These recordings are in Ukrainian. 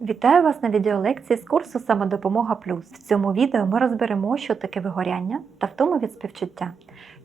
Вітаю вас на відеолекції з курсу Самодопомога Плюс. В цьому відео ми розберемо, що таке вигоряння та втому від співчуття,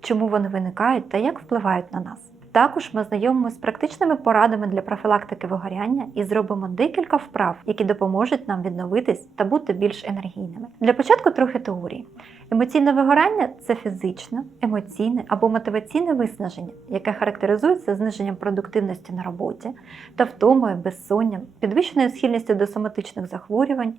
чому вони виникають та як впливають на нас. Також ми знайомимося з практичними порадами для профілактики вигоряння і зробимо декілька вправ, які допоможуть нам відновитись та бути більш енергійними. Для початку трохи теорії. Емоційне вигорання це фізичне, емоційне або мотиваційне виснаження, яке характеризується зниженням продуктивності на роботі та втомою, безсонням, підвищеною схильністю до соматичних захворювань,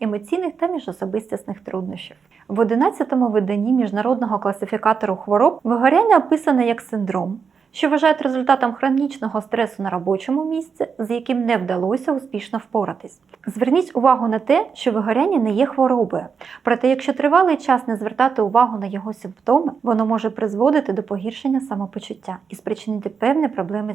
емоційних та міжособистісних труднощів. В 11-му виданні міжнародного класифікатору хвороб вигоряння описане як синдром, що вважають результатом хронічного стресу на робочому місці, з яким не вдалося успішно впоратись. Зверніть увагу на те, що вигоряння не є хворобою. Проте, якщо тривалий час не звертати увагу на його симптоми, воно може призводити до погіршення самопочуття і спричинити певні проблеми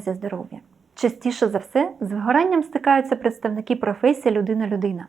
зі здоров'ям. Частіше за все, з вигоранням стикаються представники професії людина-людина.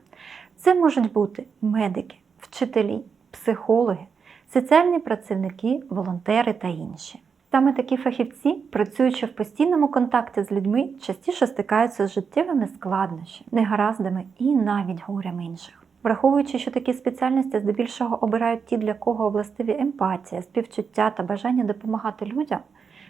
Це можуть бути медики, вчителі, психологи, соціальні працівники, волонтери та інші. Саме такі фахівці, працюючи в постійному контакті з людьми, частіше стикаються з життєвими складнощами, негараздами і навіть горем інших. Враховуючи, що такі спеціальності здебільшого обирають ті, для кого властиві емпатія, співчуття та бажання допомагати людям,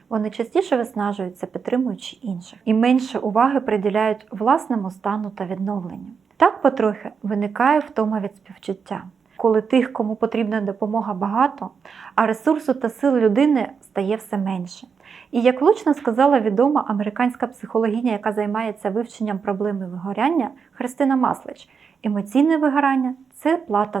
вони частіше виснажуються, підтримуючи інших, і менше уваги приділяють власному стану та відновленню. Так потрохи виникає втома від співчуття, коли тих, кому потрібна допомога багато, а ресурсу та сил людини стає все менше. І як влучно сказала відома американська психологиня, яка займається вивченням проблеми вигоряння Христина Маслич, емоційне вигорання це плата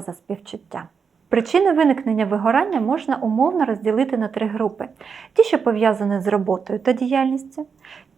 за співчуття. Причини виникнення вигорання можна умовно розділити на три групи: ті, що пов'язані з роботою та діяльністю,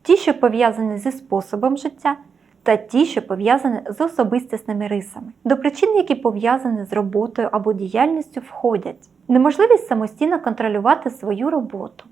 ті, що пов'язані зі способом життя, та ті, що пов'язані з особистісними рисами. До причин, які пов'язані з роботою або діяльністю, входять неможливість самостійно контролювати свою роботу,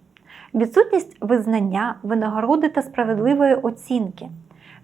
відсутність визнання, винагороди та справедливої оцінки,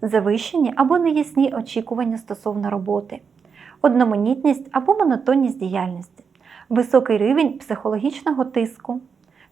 завищені або неясні очікування стосовно роботи, одноманітність або монотонність діяльності, високий рівень психологічного тиску,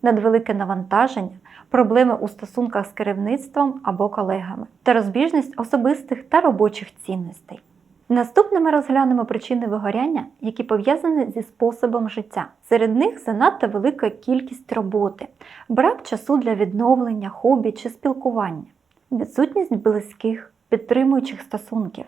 надвелике навантаження, проблеми у стосунках з керівництвом або колегами та розбіжність особистих та робочих цінностей. Наступними розглянемо причини вигоряння, які пов'язані зі способом життя. Серед них занадто велика кількість роботи, брак часу для відновлення, хобі чи спілкування, відсутність близьких, підтримуючих стосунків,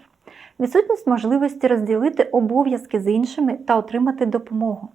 відсутність можливості розділити обов'язки з іншими та отримати допомогу,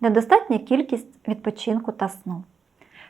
недостатня кількість відпочинку та сну,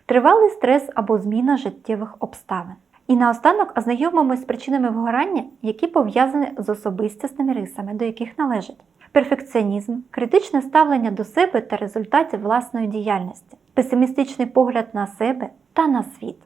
тривалий стрес або зміна життєвих обставин. І наостанок ознайомимось з причинами вигорання, які пов'язані з особистісними рисами, до яких належать. Перфекціонізм, критичне ставлення до себе та результатів власної діяльності, песимістичний погляд на себе та на світ,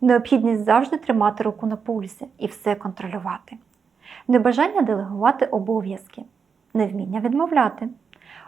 необхідність завжди тримати руку на пульсі і все контролювати, небажання делегувати обов'язки, невміння відмовляти,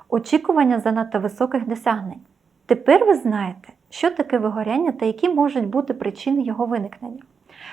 очікування занадто високих досягнень. Тепер ви знаєте, що таке вигоряння та які можуть бути причини його виникнення.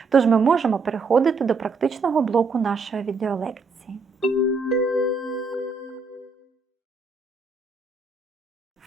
Тож ми можемо переходити до практичного блоку нашої відеолекції.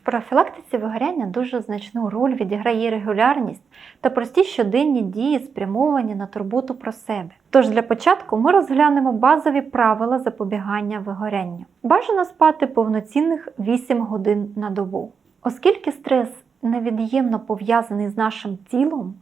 В профілактиці вигоряння дуже значну роль відіграє регулярність та прості щоденні дії, спрямовані на турботу про себе. Тож для початку ми розглянемо базові правила запобігання вигорянню. Бажано спати повноцінних 8 годин на добу. Оскільки стрес невід'ємно пов'язаний з нашим тілом,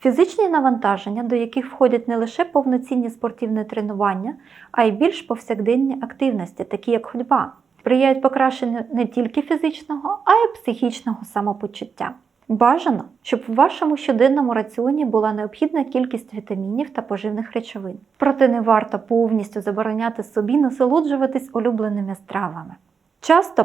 Фізичні навантаження, до яких входять не лише повноцінні спортивні тренування, а й більш повсякденні активності, такі як ходьба, сприяють покращенню не тільки фізичного, а й психічного самопочуття. Бажано, щоб в вашому щоденному раціоні була необхідна кількість вітамінів та поживних речовин. Проте не варто повністю забороняти собі насолоджуватись улюбленими стравами. Часто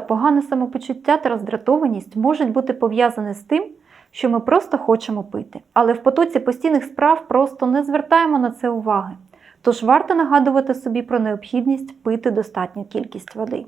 погане самопочуття та роздратованість можуть бути пов'язані з тим, що ми просто хочемо пити. Але в потоці постійних справ просто не звертаємо на це уваги. Тож варто нагадувати собі про необхідність пити достатню кількість води.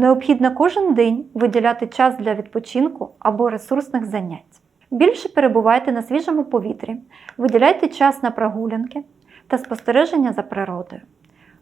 Необхідно кожен день виділяти час для відпочинку або ресурсних занять. Більше перебувайте на свіжому повітрі, виділяйте час на прогулянки та спостереження за природою.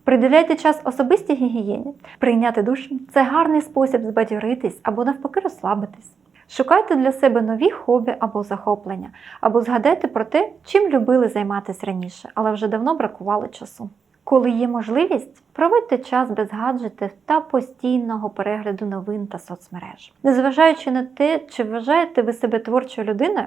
Приділяйте час особистій гігієні, прийняти душ це гарний спосіб збадьоритись або навпаки розслабитись. Шукайте для себе нові хобі або захоплення, або згадайте про те, чим любили займатися раніше, але вже давно бракувало часу. Коли є можливість, проводьте час без гаджетів та постійного перегляду новин та соцмереж. Незважаючи на те, чи вважаєте ви себе творчою людиною,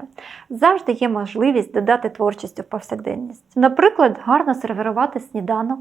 завжди є можливість додати творчість у повсякденність. Наприклад, гарно сервірувати сніданок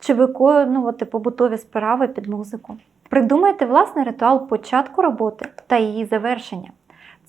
чи виконувати побутові справи під музику. Придумайте власний ритуал початку роботи та її завершення.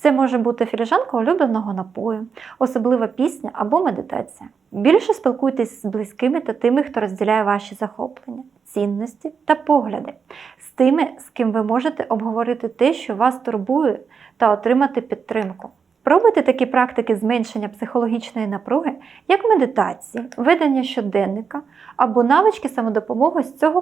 Це може бути філіжанка улюбленого напою, особлива пісня або медитація. Більше спілкуйтесь з близькими та тими, хто розділяє ваші захоплення, цінності та погляди, з тими, з ким ви можете обговорити те, що вас турбує, та отримати підтримку. Пробуйте такі практики зменшення психологічної напруги, як медитації, ведення щоденника або навички самодопомоги з цього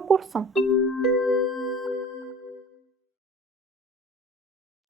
курсу.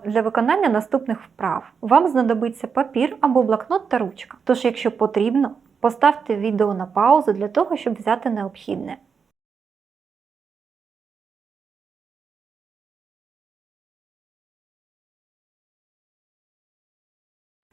Для виконання наступних вправ вам знадобиться папір або блокнот та ручка. Тож, якщо потрібно, поставте відео на паузу для того, щоб взяти необхідне.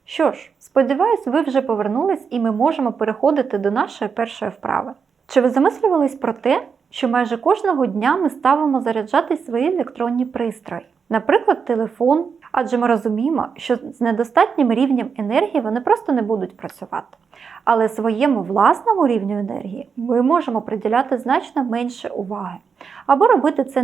Що ж, сподіваюсь, ви вже повернулись і ми можемо переходити до нашої першої вправи. Чи ви замислювались про те, що майже кожного дня ми ставимо заряджати свої електронні пристрої? Наприклад, телефон, адже ми розуміємо, що з недостатнім рівнем енергії вони просто не будуть працювати. Але своєму власному рівню енергії ми можемо приділяти значно менше уваги або робити це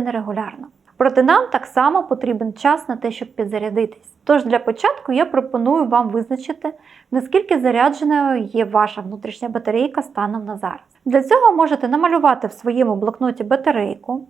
нерегулярно. Проте нам так само потрібен час на те, щоб підзарядитись. Тож для початку я пропоную вам визначити, наскільки зарядженою є ваша внутрішня батарейка станом на зараз. Для цього можете намалювати в своєму блокноті батарейку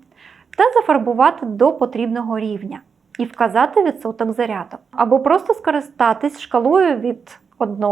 та зафарбувати до потрібного рівня і вказати відсоток заряду. Або просто скористатись шкалою від 1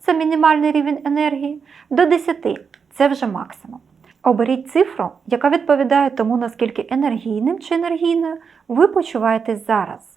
це мінімальний рівень енергії, до 10 це вже максимум. Оберіть цифру, яка відповідає тому, наскільки енергійним чи енергійною ви почуваєтесь зараз.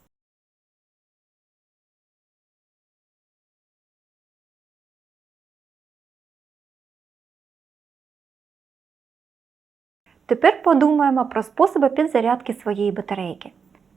Тепер подумаємо про способи підзарядки своєї батарейки.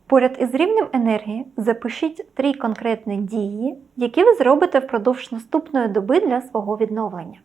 Поряд із рівнем енергії запишіть три конкретні дії, які ви зробите впродовж наступної доби для свого відновлення.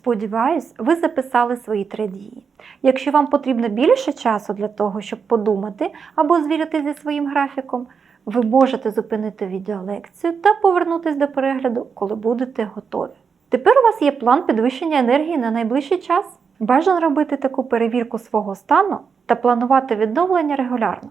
Сподіваюсь, ви записали свої три дії. Якщо вам потрібно більше часу для того, щоб подумати або звірити зі своїм графіком, ви можете зупинити відеолекцію та повернутися до перегляду, коли будете готові. Тепер у вас є план підвищення енергії на найближчий час. Бажано робити таку перевірку свого стану та планувати відновлення регулярно.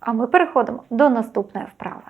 А ми переходимо до наступної вправи.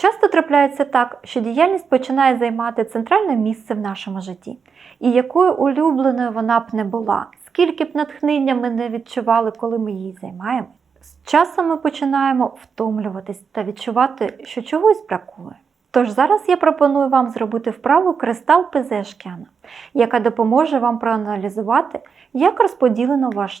Часто трапляється так, що діяльність починає займати центральне місце в нашому житті. І якою улюбленою вона б не була, скільки б натхнення ми не відчували, коли ми її займаємо, з часом ми починаємо втомлюватись та відчувати, що чогось бракує. Тож зараз я пропоную вам зробити вправу кристал Пезешкіана, яка допоможе вам проаналізувати, як розподілено ваш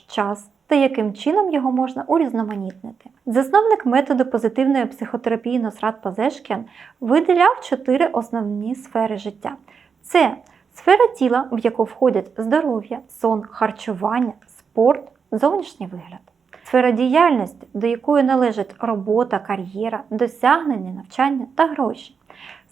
час та яким чином його можна урізноманітнити. Засновник методу позитивної психотерапії Носрат Пазешкіан виділяв чотири основні сфери життя: це сфера тіла, в яку входять здоров'я, сон, харчування, спорт, зовнішній вигляд. Сфера діяльності, до якої належать робота, кар'єра, досягнення, навчання та гроші.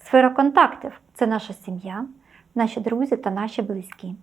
Сфера контактів це наша сім'я, наші друзі та наші близькі.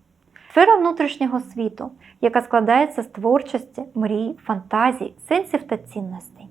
Сфера внутрішнього світу, яка складається з творчості, мрій, фантазій, сенсів та цінностей.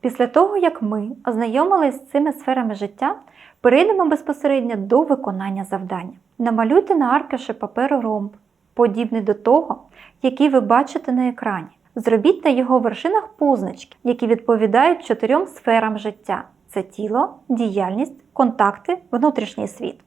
Після того, як ми ознайомились з цими сферами життя, перейдемо безпосередньо до виконання завдання. Намалюйте на аркуші паперу ромб, подібний до того, який ви бачите на екрані. Зробіть на його вершинах позначки, які відповідають чотирьом сферам життя: це тіло, діяльність, контакти, внутрішній світ.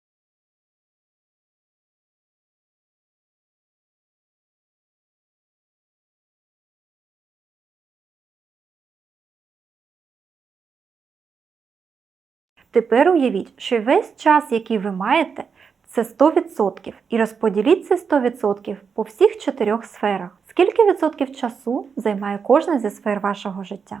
Тепер уявіть, що весь час, який ви маєте, це 100% і розподіліть це 100% по всіх чотирьох сферах. Скільки відсотків часу займає кожна зі сфер вашого життя?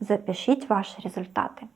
Запишіть ваші результати.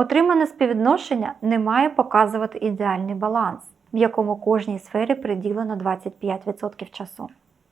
Отримане співвідношення не має показувати ідеальний баланс, в якому кожній сфері приділено 25% часу.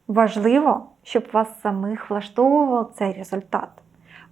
Важливо, щоб вас самих влаштовував цей результат.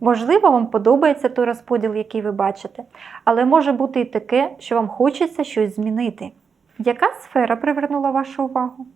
Можливо, вам подобається той розподіл, який ви бачите, але може бути і таке, що вам хочеться щось змінити. Яка сфера привернула вашу увагу?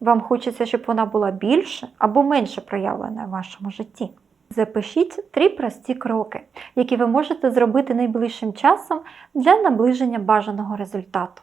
Вам хочеться, щоб вона була більше або менше проявлена в вашому житті. Запишіть три прості кроки, які ви можете зробити найближчим часом для наближення бажаного результату.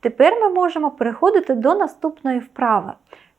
Тепер ми можемо переходити до наступної вправи,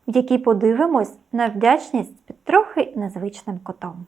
в якій подивимось на вдячність під трохи незвичним котом.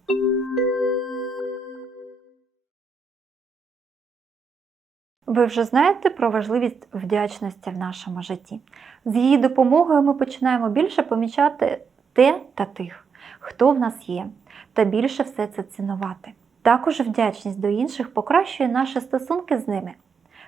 Ви вже знаєте про важливість вдячності в нашому житті. З її допомогою ми починаємо більше помічати те та тих, хто в нас є, та більше все це цінувати. Також вдячність до інших покращує наші стосунки з ними.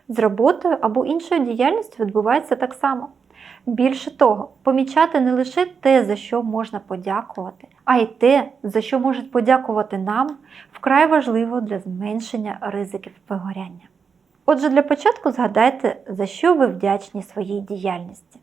З роботою або іншою діяльністю відбувається так само. Більше того, помічати не лише те, за що можна подякувати, а й те, за що можуть подякувати нам, вкрай важливо для зменшення ризиків вигоряння. Отже, для початку згадайте, за що ви вдячні своїй діяльності.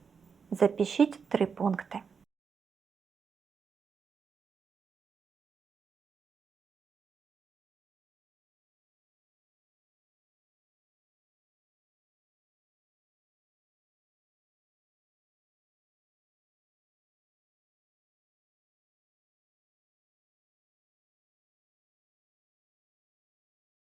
Запишіть три пункти.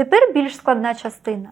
Тепер більш складна частина.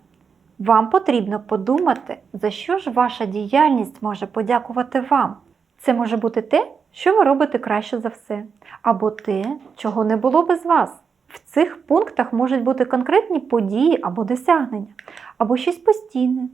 Вам потрібно подумати, за що ж ваша діяльність може подякувати вам. Це може бути те, що ви робите краще за все, або те, чого не було без вас. В цих пунктах можуть бути конкретні події або досягнення, або щось постійне.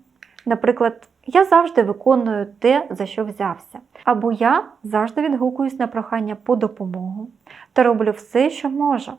Наприклад, я завжди виконую те, за що взявся, або я завжди відгукуюсь на прохання по допомогу та роблю все, що можу.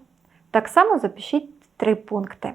Так само запишіть три пункти.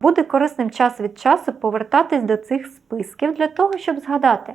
Буде корисним час від часу повертатись до цих списків для того, щоб згадати,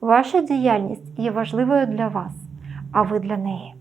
ваша діяльність є важливою для вас, а ви для неї.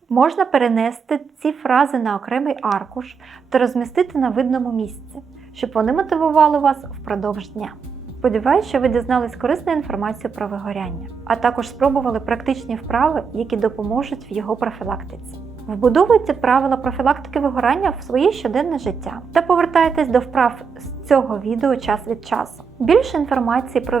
Можна перенести ці фрази на окремий аркуш та розмістити на видному місці, щоб вони мотивували вас впродовж дня. Сподіваюсь, що ви дізнались корисну інформацію про вигоряння, а також спробували практичні вправи, які допоможуть в його профілактиці. Вбудовуйте правила профілактики вигорання в своє щоденне життя та повертайтесь до вправ з цього відео час від часу. Більше інформації про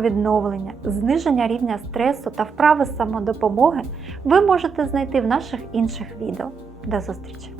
відновлення, зниження рівня стресу та вправи самодопомоги ви можете знайти в наших інших відео. До зустрічі!